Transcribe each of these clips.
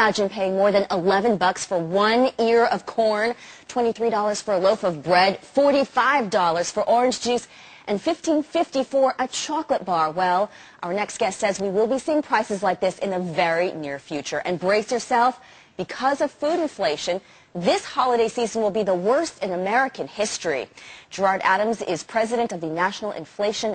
imagine paying more than 11 bucks for one ear of corn, $23 for a loaf of bread, $45 for orange juice, and $15.50 for a chocolate bar? Well, our next guest says we will be seeing prices like this in the very near future. And brace yourself, because of food inflation, this holiday season will be the worst in American history. Gerard Adams is president of the National Inflation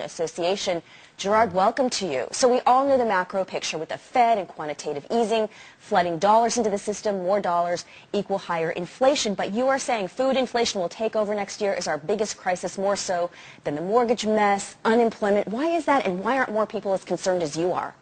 Association. Gerard, welcome to you. So we all know the macro picture with the Fed and quantitative easing, flooding dollars into the system, more dollars equal higher inflation. But you are saying food inflation will take over next year is our biggest crisis, more so than the mortgage mess, unemployment. Why is that, and why aren't more people as concerned as you are?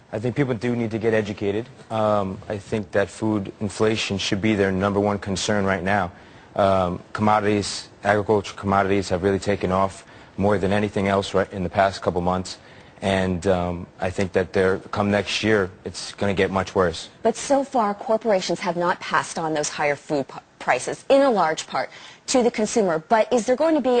I think people do need to get educated. Um, I think that food inflation should be their number one concern right now. Um, commodities, agricultural commodities have really taken off more than anything else right in the past couple months. And um, I think that there, come next year, it's going to get much worse. But so far, corporations have not passed on those higher food prices, in a large part, to the consumer. But is there going to be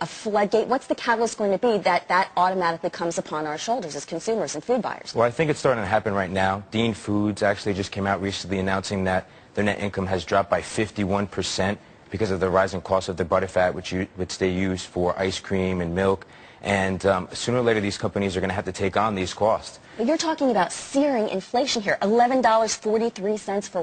a floodgate? What's the catalyst going to be that that automatically comes upon our shoulders as consumers and food buyers? Well, I think it's starting to happen right now. Dean Foods actually just came out recently announcing that their net income has dropped by 51 percent because of the rising cost of the butterfat, which, you, which they use for ice cream and milk. And um, sooner or later, these companies are going to have to take on these costs. You're talking about searing inflation here. $11.43 for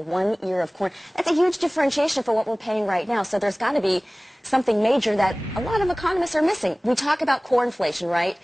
one ear of corn. That's a huge differentiation for what we're paying right now. So there's got to be something major that a lot of economists are missing. We talk about core inflation, right?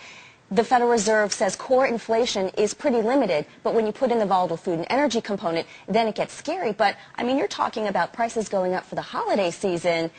The Federal Reserve says core inflation is pretty limited, but when you put in the volatile food and energy component, then it gets scary. But, I mean, you're talking about prices going up for the holiday season.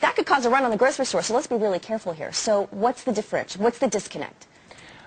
That could cause a run on the grocery store, so let's be really careful here. So what's the difference? What's the disconnect?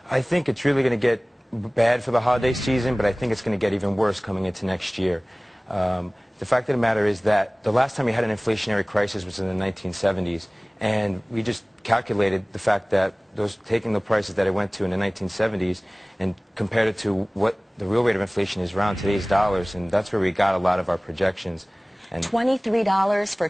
I think it's really going to get bad for the holiday season, but I think it's going to get even worse coming into next year. Um, the fact of the matter is that the last time we had an inflationary crisis was in the 1970s, and we just calculated the fact that those taking the prices that it went to in the 1970s and compared it to what the real rate of inflation is around today's dollars, and that's where we got a lot of our projections. And $23 for a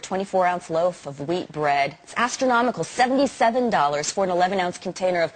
24-ounce loaf of wheat bread. It's astronomical. $77 for an 11-ounce container of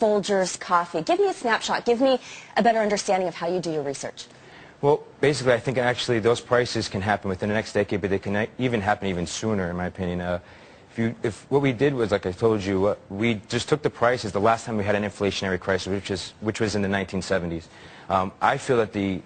Folgers coffee. Give me a snapshot. Give me a better understanding of how you do your research. Well, basically, I think actually those prices can happen within the next decade, but they can even happen even sooner, in my opinion. Uh, if, you, if what we did was, like I told you, uh, we just took the prices the last time we had an inflationary crisis, which, is, which was in the 1970s. Um, I feel that the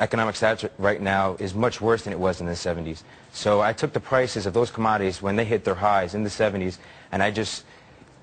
economic status right now is much worse than it was in the 70s. So I took the prices of those commodities when they hit their highs in the 70s, and I just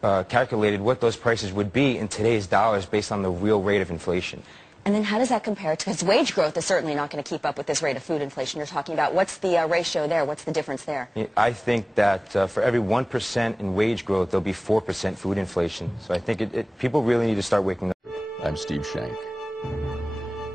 uh, calculated what those prices would be in today's dollars based on the real rate of inflation. And then how does that compare to, because wage growth is certainly not going to keep up with this rate of food inflation you're talking about. What's the uh, ratio there? What's the difference there? I think that uh, for every 1% in wage growth, there'll be 4% food inflation. So I think it, it, people really need to start waking up. I'm Steve Shenk.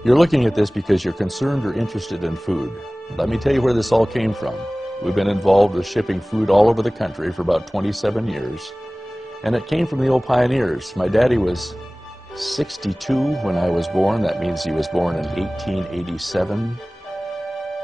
You're looking at this because you're concerned or interested in food. Let me tell you where this all came from. We've been involved with shipping food all over the country for about 27 years, and it came from the old pioneers. My daddy was 62 when I was born. That means he was born in 1887.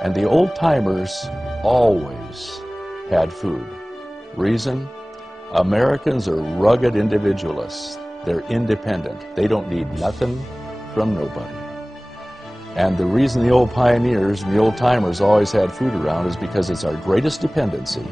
And the old timers always had food. Reason? Americans are rugged individualists. They're independent. They don't need nothing from nobody. And the reason the old pioneers and the old timers always had food around is because it's our greatest dependency.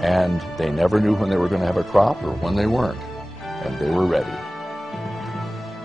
And they never knew when they were going to have a crop or when they weren't. And they were ready.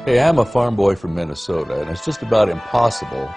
Hey, I'm a farm boy from Minnesota, and it's just about impossible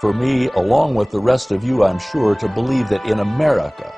for me, along with the rest of you, I'm sure, to believe that in America,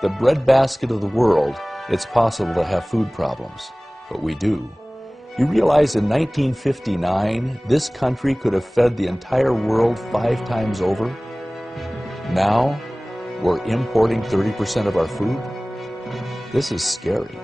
the breadbasket of the world, it's possible to have food problems. But we do. You realize in 1959, this country could have fed the entire world five times over? Now, we're importing 30% of our food? This is scary.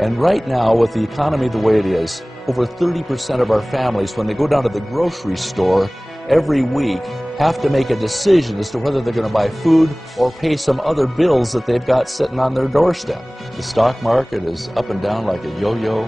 And right now, with the economy the way it is, over 30% of our families, when they go down to the grocery store every week, have to make a decision as to whether they're going to buy food or pay some other bills that they've got sitting on their doorstep. The stock market is up and down like a yo-yo.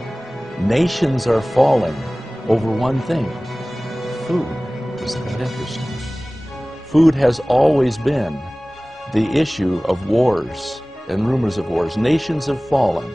Nations are falling over one thing, food. Isn't that interesting? Food has always been the issue of wars and rumors of wars. Nations have fallen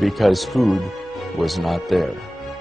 because food was not there.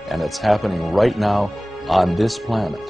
And it's happening right now on this planet.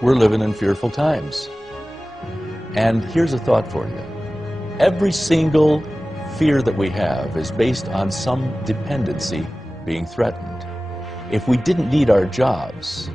we're living in fearful times. And here's a thought for you. Every single fear that we have is based on some dependency being threatened. If we didn't need our jobs,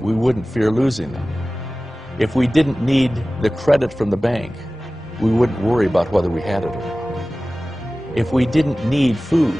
we wouldn't fear losing them. If we didn't need the credit from the bank, we wouldn't worry about whether we had it or not. If we didn't need food,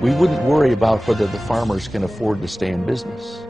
we wouldn't worry about whether the farmers can afford to stay in business.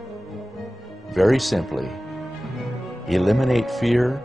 Very simply, eliminate fear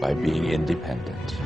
by being independent.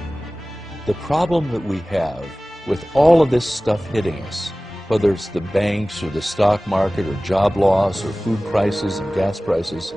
The problem that we have with all of this stuff hitting us, whether it's the banks or the stock market or job loss or food prices and gas prices,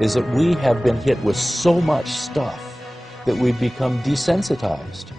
is that we have been hit with so much stuff that we've become desensitized.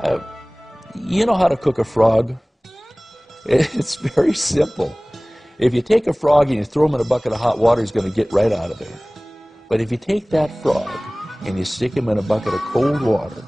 Uh, you know how to cook a frog? It's very simple. If you take a frog and you throw him in a bucket of hot water, he's going to get right out of there. But if you take that frog and you stick him in a bucket of cold water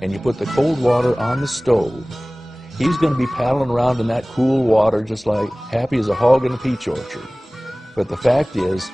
and you put the cold water on the stove, he's going to be paddling around in that cool water just like happy as a hog in a peach orchard. But the fact is,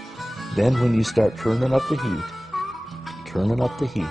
then when you start turning up the heat, turning up the heat,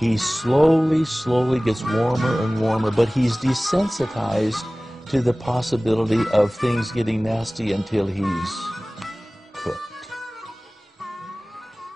he slowly, slowly gets warmer and warmer, but he's desensitized to the possibility of things getting nasty until he's cooked.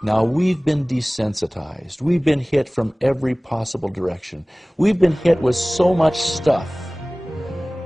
Now, we've been desensitized. We've been hit from every possible direction. We've been hit with so much stuff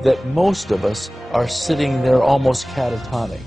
that most of us are sitting there almost catatonic.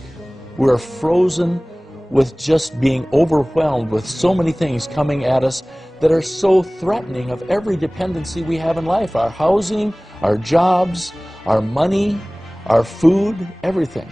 We're frozen with just being overwhelmed with so many things coming at us that are so threatening of every dependency we have in life our housing, our jobs, our money, our food, everything.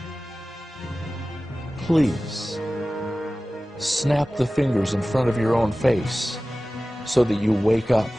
Please snap the fingers in front of your own face so that you wake up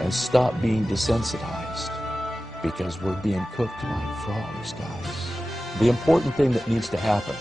and stop being desensitized because we're being cooked like frogs, guys. The important thing that needs to happen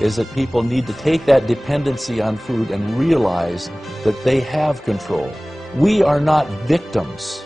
is that people need to take that dependency on food and realize that they have control. We are not victims.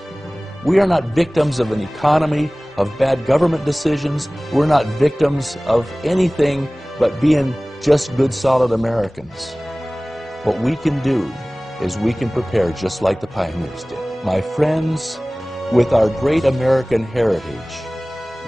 We are not victims of an economy, of bad government decisions. We're not victims of anything but being just good, solid Americans. What we can do is we can prepare just like the pioneers did. My friends, with our great American heritage,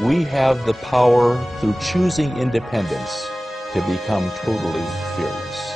we have the power through choosing independence to become totally fearless.